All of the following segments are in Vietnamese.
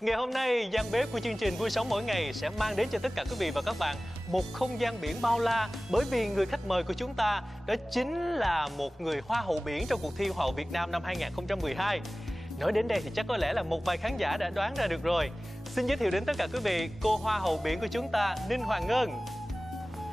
Ngày hôm nay, gian bếp của chương trình Vui Sống Mỗi Ngày sẽ mang đến cho tất cả quý vị và các bạn một không gian biển bao la bởi vì người khách mời của chúng ta đó chính là một người hoa hậu biển trong cuộc thi Hoa hậu Việt Nam năm 2012. Nói đến đây thì chắc có lẽ là một vài khán giả đã đoán ra được rồi. Xin giới thiệu đến tất cả quý vị cô hoa hậu biển của chúng ta Ninh Hoàng Ngân.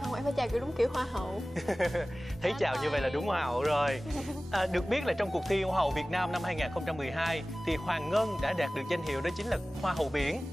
Không, em phải chào kiểu đúng kiểu hoa hậu Thấy chào như vậy là đúng hoa hậu rồi. À, được biết là trong cuộc thi Hoa hậu Việt Nam năm 2012 thì Hoàng Ngân đã đạt được danh hiệu đó chính là Hoa hậu biển.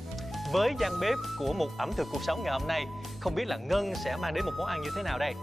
Với gian bếp của một ẩm thực cuộc sống ngày hôm nay, không biết là Ngân sẽ mang đến một món ăn như thế nào đây?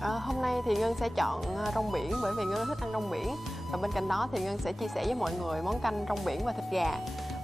à, Hôm nay thì Ngân sẽ chọn à, rong biển bởi vì Ngân thích ăn rong biển Và bên cạnh đó thì Ngân sẽ chia sẻ với mọi người món canh rong biển và thịt gà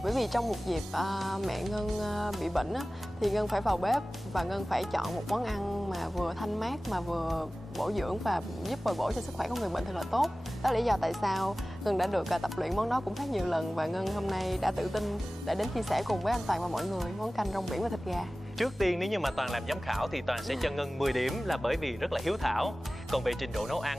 bởi vì trong một dịp à, mẹ Ngân à, bị bệnh á, thì Ngân phải vào bếp và Ngân phải chọn một món ăn mà vừa thanh mát mà vừa bổ dưỡng và giúp bồi bổ cho sức khỏe của người bệnh thật là tốt. Đó là lý do tại sao Ngân đã được à, tập luyện món đó cũng khá nhiều lần và Ngân hôm nay đã tự tin để đến chia sẻ cùng với anh Toàn và mọi người món canh rong biển và thịt gà. Trước tiên nếu như mà Toàn làm giám khảo thì Toàn sẽ cho Ngân 10 điểm là bởi vì rất là hiếu thảo. Còn về trình độ nấu ăn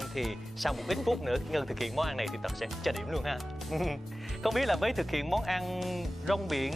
thì sau một ít phút nữa Ngân thực hiện món ăn này thì Toàn sẽ cho điểm luôn ha. Không biết là với thực hiện món ăn rong biển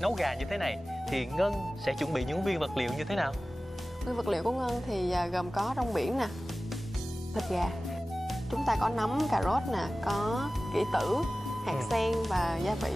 nấu gà như thế này thì Ngân sẽ chuẩn bị những viên vật liệu như thế nào? Nguyên vật liệu của Ngân thì à, gồm có rong biển nè, thịt gà. Chúng ta có nấm, cà rốt nè, có kỹ tử, hạt Ừ. sen và gia vị.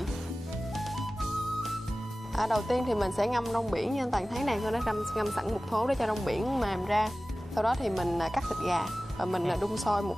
À, đầu tiên thì mình sẽ ngâm rong biển như anh Toàn thấy nè, Ngân đã ngâm, ngâm sẵn một thố để cho rong biển mềm ra. Sau đó thì mình à, cắt thịt gà và mình à, đun sôi một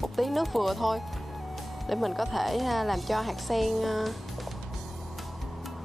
một tí nước vừa thôi để mình có thể à, làm cho hạt sen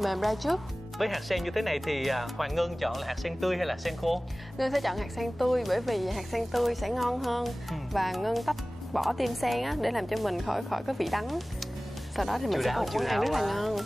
mềm ra trước. Với hạt sen như thế này thì Hoàng Ngân chọn là hạt sen tươi hay là sen khô? Ngân sẽ chọn hạt sen tươi bởi vì hạt sen tươi sẽ ngon hơn Ừ. và Ngân tách bỏ tim sen á để làm cho mình khỏi khỏi cái vị đắng. Sau đó thì mình Chu sẽ chu món ăn rất là ngon.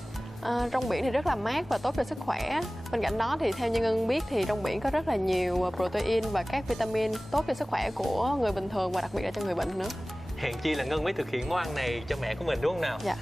À, rong biển thì rất là mát và tốt cho sức khỏe. Bên cạnh đó thì theo như Ngân biết thì rong biển có rất là nhiều protein và các vitamin tốt cho sức khỏe của người bình thường và đặc biệt là cho người bệnh nữa. Hèn chi là Ngân mới thực hiện món ăn này cho mẹ của mình đúng không nào? Dạ.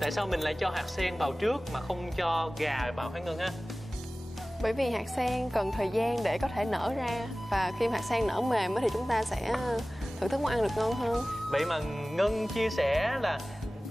Tại sao mình lại cho hạt sen vào trước mà không cho gà vào hả Ngân ha? Bởi vì hạt sen cần thời gian để có thể nở ra và khi hạt sen nở mềm á thì chúng ta sẽ thưởng thức món ăn được ngon hơn. Vậy mà Ngân chia sẻ là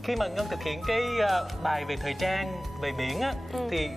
khi mà Ngân thực hiện cái ờ, bài về thời trang về biển á Ừ. thì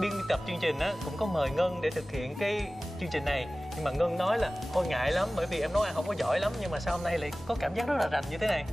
biên tập chương trình á cũng có mời Ngân để thực hiện cái chương trình này nhưng mà Ngân nói là thôi ngại lắm bởi vì em nấu ăn không có giỏi lắm nhưng mà sao hôm nay lại có cảm giác rất là rành như thế này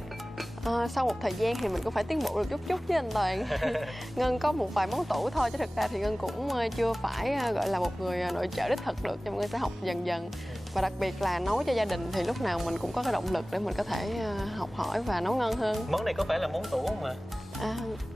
À, sau một thời gian thì mình cũng phải tiến bộ được chút chút với anh Toàn. Ngân có một vài món tủ thôi chứ thực ra thì Ngân cũng ờ, chưa phải ờ, gọi là một người nội trợ đích thực được nhưng mà Ngân sẽ học dần dần. Và đặc biệt là nấu cho gia đình thì lúc nào mình cũng có cái động lực để mình có thể học hỏi và nấu ngon hơn. Món này có phải là món tủ không mà à,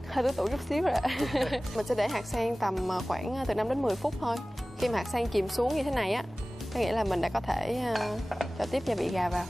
hơi tủ tủ chút xíu rồi mình sẽ để hạt sen tầm khoảng từ 5 đến 10 phút thôi. Khi mà hạt sen chìm xuống như thế này á có nghĩa là mình đã có thể cho tiếp gia vị gà vào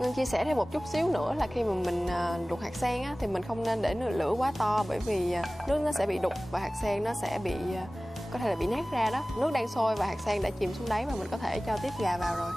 Ngân chia sẻ thêm một chút xíu nữa là khi mà mình à, đục luộc hạt sen á, thì mình không nên để lửa quá to bởi vì à, nước nó sẽ bị đục và hạt sen nó sẽ bị à, có thể là bị nát ra đó. Nước đang sôi và hạt sen đã chìm xuống đáy và mình có thể cho tiếp gà vào rồi.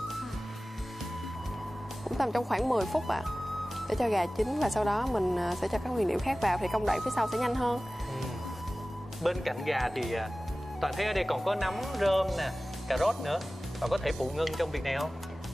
Cũng tầm trong khoảng 10 phút ạ. Để cho gà chín và sau đó mình sẽ cho các nguyên liệu khác vào thì công đoạn phía sau sẽ nhanh hơn. Ừ. bên cạnh gà thì toàn thấy ở đây còn có nấm rơm nè cà rốt nữa và có thể phụ Ngân trong việc này không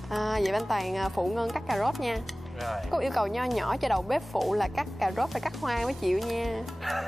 À, vậy anh Toàn à, phụ Ngân cắt cà rốt nha. rồi Có yêu cầu nho nhỏ cho đầu bếp phụ là cắt cà rốt và cắt hoa mới chịu nha.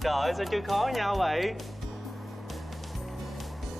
Trời ơi sao chưa khó nhau vậy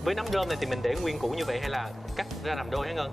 Với nấm rơm này thì mình để nguyên củ như vậy hay là cắt ra làm đôi hả Ngân?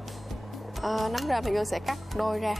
À, nấm rơm thì Ngân sẽ cắt đôi ra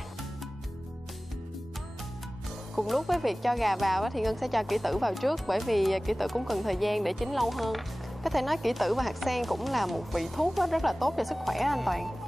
Cùng lúc với việc cho gà vào thì Ngân sẽ cho kỹ tử vào trước bởi vì kỹ tử cũng cần thời gian để chín lâu hơn. Có thể nói kỹ tử và hạt sen cũng là một vị thuốc rất, là tốt cho sức khỏe anh Toàn.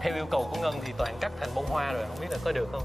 Theo yêu cầu của Ngân thì Toàn cắt thành bông hoa rồi, không biết là có được không?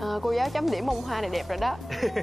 À, cô giáo chấm điểm bông hoa này đẹp rồi đó.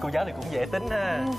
Cô giáo thì cũng dễ tính ha Ừ.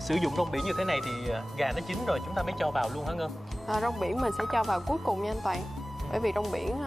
Sử dụng rong biển như thế này thì à, gà nó chín rồi chúng ta mới cho vào luôn hả Ngân? À, rong biển mình sẽ cho vào cuối cùng nha anh Toàn. Bởi vì rong biển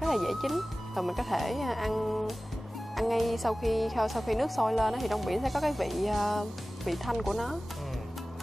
rất là dễ chín và mình có thể ăn ăn ngay sau khi sau khi nước sôi lên thì rong biển sẽ có cái vị vị thanh của nó. Ừ.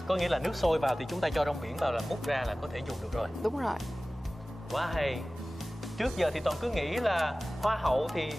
Có nghĩa là nước sôi vào thì chúng ta cho rong biển vào là múc ra là có thể dùng được rồi. Đúng rồi. Quá hay. Trước giờ thì Toàn cứ nghĩ là hoa hậu thì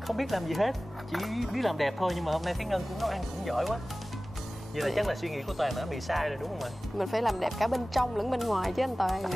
không biết làm gì hết Chỉ biết làm đẹp thôi nhưng mà hôm nay thấy Ngân cũng nấu ăn cũng giỏi quá. Vậy là chắc là suy nghĩ của Toàn đã bị sai rồi đúng không ạ? mình phải làm đẹp cả bên trong lẫn bên ngoài chứ anh toàn.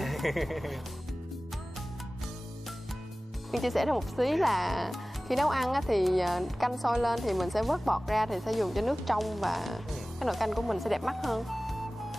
Hương chia sẻ thêm một xí là khi nấu ăn á, thì à, canh sôi lên thì mình sẽ vớt bọt ra thì sẽ dùng cho nước trong và cái nồi canh của mình sẽ đẹp mắt hơn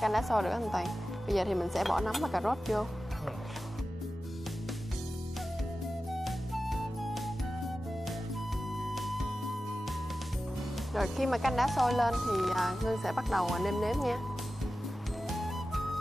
canh đã sôi được anh toàn. Bây giờ thì mình sẽ bỏ nấm và cà rốt vô. Rồi khi mà canh đã sôi lên thì à, ngân sẽ bắt đầu nêm nếm nha.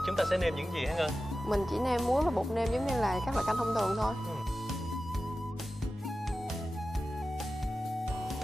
Chúng ta sẽ nêm những gì hả ngân? Mình chỉ nêm muối và bột nêm giống như là các loại canh thông thường thôi.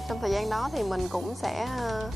Trong thời gian đó thì mình cũng sẽ ờ,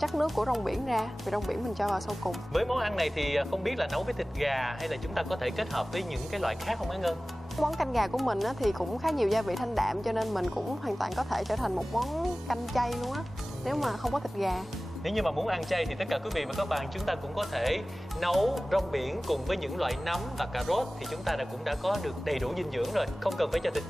chắc nước của rong biển ra vì rong biển mình cho vào sau cùng với món ăn này thì không biết là nấu với thịt gà hay là chúng ta có thể kết hợp với những cái loại khác không hả ngân món canh gà của mình á, thì cũng khá nhiều gia vị thanh đạm cho nên mình cũng hoàn toàn có thể trở thành một món canh chay luôn á nếu mà không có thịt gà Nếu như mà muốn ăn chay thì tất cả quý vị và các bạn chúng ta cũng có thể nấu rong biển cùng với những loại nấm và cà rốt thì chúng ta đã cũng đã có được đầy đủ dinh dưỡng rồi, không cần phải cho thịt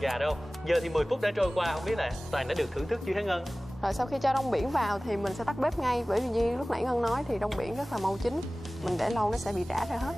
gà đâu. Giờ thì 10 phút đã trôi qua, không biết là Toàn đã được thưởng thức chưa hả Ngân? Rồi sau khi cho rong biển vào thì mình sẽ tắt bếp ngay bởi vì như lúc nãy ngân nói thì rong biển rất là màu chín mình để lâu nó sẽ bị rã ra hết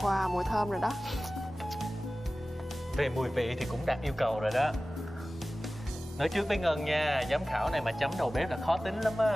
wow mùi thơm rồi đó Về mùi vị thì cũng đạt yêu cầu rồi đó. Nói trước với Ngân nha, giám khảo này mà chấm đầu bếp là khó tính lắm á.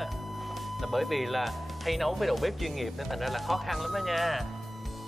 Là bởi vì là hay nấu với đầu bếp chuyên nghiệp nên thành ra là khó khăn lắm đó nha.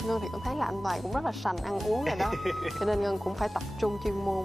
ngân thì cũng thấy là anh toàn cũng rất là sành ăn uống rồi đó cho nên ngân cũng phải tập trung chuyên môn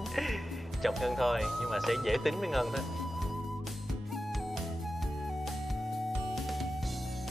Chọc Ngân thôi, nhưng mà sẽ dễ tính với Ngân thôi.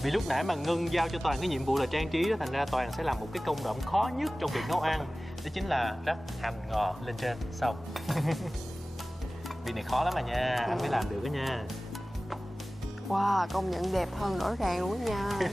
Vì lúc nãy mà Ngân giao cho Toàn cái nhiệm vụ là trang trí đó Thành ra Toàn sẽ làm một cái công đoạn khó nhất trong việc nấu ăn. Đó chính là rắc hành ngò lên trên. Xong. Việc này khó lắm mà nha, anh mới làm được đó nha. Wow công nhận đẹp hơn rõ ràng luôn nha.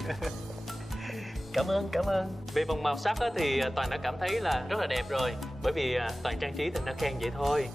Cảm ơn, cảm ơn. Về vòng màu sắc á, thì Toàn đã cảm thấy là rất là đẹp rồi. Bởi vì à, Toàn trang trí thành ra khen vậy thôi.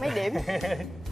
Mấy điểm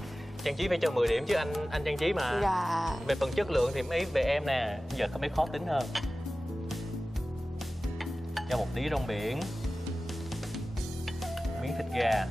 Trang trí phải cho 10 điểm chứ anh anh trang trí mà. Gà về phần chất lượng thì mấy về em nè giờ có mấy khó tính hơn. Cho một tí rong biển. Miếng thịt gà.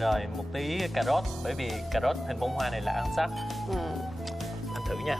Rồi một tí cà rốt bởi vì cà rốt hình bông hoa này là ăn sắc. Ừ. anh thử nha.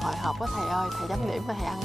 Hồi hộp quá thầy ơi thầy chấm điểm mà thầy ăn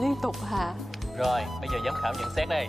liên tục hả? Rồi bây giờ giám khảo nhận xét đây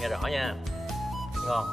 nghe rõ nha. Ngon.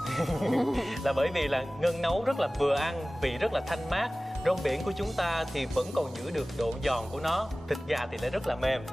Là bởi vì là ngân nấu rất là vừa ăn vị rất là thanh mát. Rong biển của chúng ta thì vẫn còn giữ được độ giòn của nó thịt gà thì lại rất là mềm.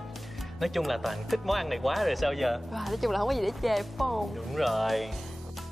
Nói chung là toàn thích món ăn này quá rồi sao giờ? Wow, nói chung là không có gì để chê phải không? Đúng rồi.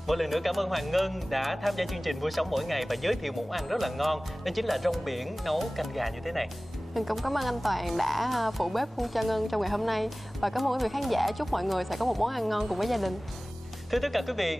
Một lần nữa cảm ơn Hoàng Ngân đã tham gia chương trình Vui Sống Mỗi Ngày và giới thiệu một món ăn rất là ngon. Đó chính là rong biển nấu canh gà như thế này. Mình cũng cảm ơn anh Toàn đã à, phụ bếp cho Ngân trong ngày hôm nay. Và cảm ơn quý vị khán giả. Chúc mọi người sẽ có một món ăn ngon cùng với gia đình Thưa tất cả quý vị,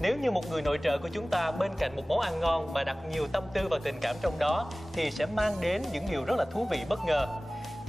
nếu như một người nội trợ của chúng ta bên cạnh một món ăn ngon mà đặt nhiều tâm tư và tình cảm trong đó thì sẽ mang đến những điều rất là thú vị bất ngờ.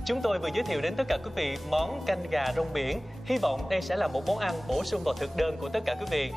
Chúng tôi vừa giới thiệu đến tất cả quý vị món canh gà rong biển. Hy vọng đây sẽ là một món ăn bổ sung vào thực đơn của tất cả quý vị.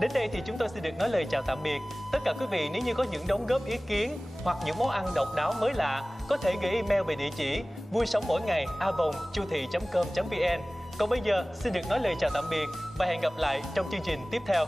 Đến đây thì chúng tôi xin được nói lời chào tạm biệt. Tất cả quý vị nếu như có những đóng góp ý kiến hoặc những món ăn độc đáo mới lạ, có thể gửi email về địa chỉ vui sống mỗi ngày a chu thị.com.vn. Còn bây giờ, xin được nói lời chào tạm biệt và hẹn gặp lại trong chương trình tiếp theo.